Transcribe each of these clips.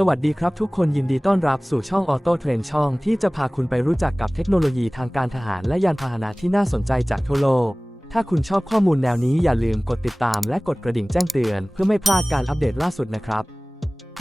สวัสดีครับทุกคนยินดีต้อนรับสู่ช่องออโต้เทรนช่องที่จะพาคุณไปรู้จักกับเทคโนโลยีทางการทหารและยานพาหนะที่น่าสนใจจากทั่วโลก ถ้าคุณชอบข้อมูลแนวนี้อย่าลืมกดติดตามและกดกระดิ่งแจ้งเตือน เพื่อไม่พลาดการอัปเดตล่าสุดนะครับ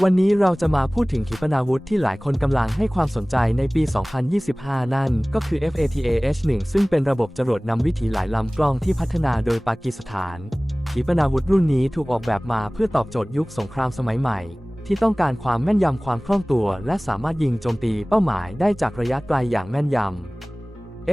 วันนี้เราจะมาพูดถึงขีปนาวุธที่หลายคนกำลังให้ความสนใจในปี 2025 นั่นก็คือ FATA-H1 ซึ่งเป็นระบบจรวดนำวิถีหลายลำกล้องที่พัฒนาโดยปากีสถาน ขีปนาวุธรุ่นนี้ถูกออกแบบมาเพื่อตอบโจทย์ยุคสงครามสมัยใหม่ ที่ต้องการความแม่นยำความคล่องตัว และสามารถยิงโจมตีเป้าหมายได้จากระยะไกลอย่างแม่นยำ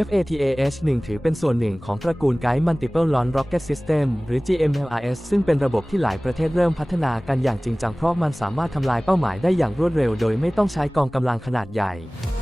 FATA-H1 ถือเป็นส่วนหนึ่งของตระกูล Guide Multiple Launch Rocket System หรือ GMLRS ซึ่งเป็นระบบที่หลายประเทศเริ่มพัฒนากันอย่างจริงจังเพราะมันสามารถทำลายเป้าหมายได้อย่างรวดเร็ว โดยไม่ต้องใช้กองกำลังขนาดใหญ่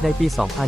ในปี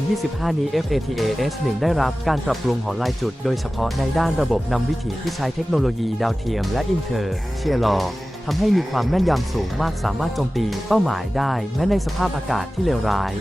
2025 นี้ FATA-H1 ได้รับการปรับปรุงหอลายจุด โดยเฉพาะในด้านระบบนำวิถีที่ใช้เทคโนโลยีดาวเทียม และอินเทอร์เชียร์ลอ ทำให้มีความแม่นยำสูงมากสามารถโจมตีเป้าหมายได้แม้ในสภาพอากาศที่เลวร้าย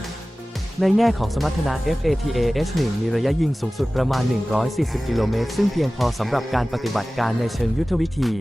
ในแง่ของสมรรถนะ FATA-H1 มีระยะยิงสูงสุดประมาณ 140 กิโลเมตร ซึ่งเพียงพอสำหรับการปฏิบัติการในเชิงยุทธวิธี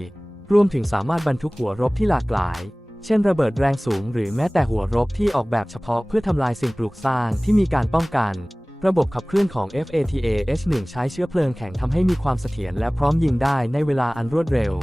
รวมถึงสามารถบรรทุกหัวรบที่หลากหลาย เช่นระเบิดแรงสูงหรือแม้แต่หัวรบที่ออกแบบเฉพาะเพื่อทำลายสิ่งปลูกสร้างที่มีการป้องกันระบบขับเคลื่อนของ FATA-H1 ใช้เชื้อเพลิงแข็งทำให้มีความเสถียรและพร้อมยิงได้ในเวลาอันรวดเร็ว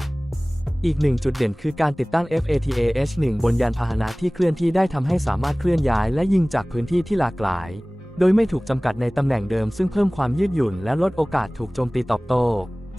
อีกหนึ่งจุดเด่นคือการติดตั้ง FATA-H1 บนยานพาหนะที่เคลื่อนที่ได้ทำให้สามารถเคลื่อนย้ายและยิงจากพื้นที่ที่หลากหลาย โดยไม่ถูกจำกัดในตำแหน่งเดิมซึ่งเพิ่มความยืดหยุ่นและลดโอกาสถูกโจมตีตอบโต้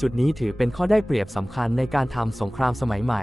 จุดนี้ถือเป็นข้อได้เปรียบสำคัญในการทำสงครามสมัยใหม่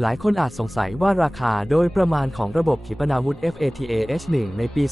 หลายคนอาจสงสัยว่าราคาโดยประมาณของระบบขีปนาวุธ FATA-H1 ในปี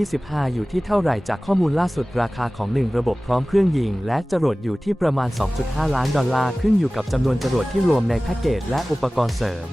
2025 อยู่ที่เท่าไหร่จากข้อมูลล่าสุดราคาของ 1 ระบบพร้อมเครื่องยิง และจรวดอยู่ที่ประมาณ 2.5 ล้านดอลลาร์ขึ้นอยู่กับจำนวนจรวดที่รวมในแพ็กเกจและอุปกรณ์เสริม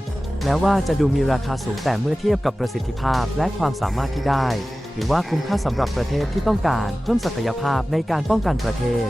แม้ว่าจะดูมีราคาสูงแต่เมื่อเทียบกับประสิทธิภาพและความสามารถที่ได้ ถือว่าคุ้มค่าสำหรับประเทศที่ต้องการเพิ่มศักยภาพในการป้องกันประเทศ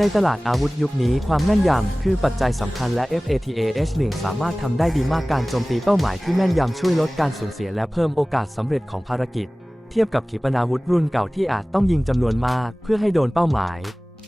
ในตลาดอาวุธยุคนี้ความแม่นยำคือปัจจัยสำคัญและ FATA-H1 สามารถทำได้ดีมากการโจมตีเป้าหมายที่แม่นยำช่วยลดการสูญเสียและเพิ่มโอกาสสำเร็จของภารกิจ เทียบกับขีปนาวุธรุ่นเก่าที่อาจต้องยิงจำนวนมาก เพื่อให้โดนเป้าหมาย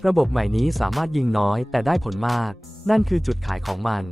ระบบใหม่นี้สามารถยิงน้อยแต่ได้ผลมาก นั่นคือจุดขายของมัน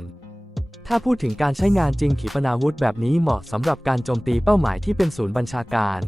ถ้าพูดถึงการใช้งานจริงขีปนาวุธแบบนี้เหมาะสำหรับการโจมตีเป้าหมายที่เป็นศูนย์บัญชาการ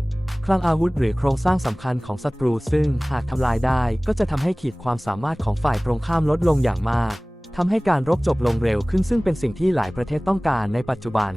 ลังอาวุธหรือโครงสร้างสำคัญของศัตรู ซึ่งหากทำลายได้ก็จะทำให้ขีดความสามารถของฝ่ายตรงข้ามลดลงอย่างมากทำให้การรบจบลงเร็วขึ้นซึ่งเป็นสิ่งที่หลายประเทศต้องการในปัจจุบัน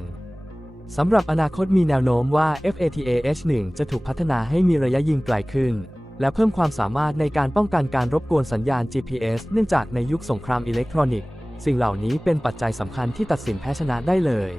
สำหรับอนาคตมีแนวโน้มว่า FATA-H1 จะถูกพัฒนาให้มีระยะยิงไกลขึ้น และเพิ่มความสามารถในการป้องกันการรบกวนสัญญาณ GPS เนื่องจากในยุคสงครามอิเล็กทรอนิกส์ สิ่งเหล่านี้เป็นปัจจัยสำคัญที่ตัดสินแพ้ชนะได้เลย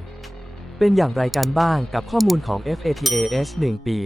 เป็นอย่างไรกันบ้างกับข้อมูลของ FATA-H1 ปี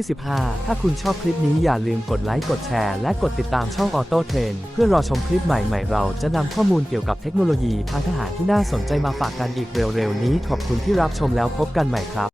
2025 ถ้าคุณชอบคลิปนี้อย่าลืมกดไลค์ กดแชร์ และกดติดตามช่อง Auto Train เพื่อรอชมคลิปใหม่ๆ เราจะนำข้อมูลเกี่ยวกับเทคโนโลยีทางทหารที่น่าสนใจมาฝากกันอีกเร็วๆ นี้ ขอบคุณที่รับชมแล้วพบกันใหม่ครับ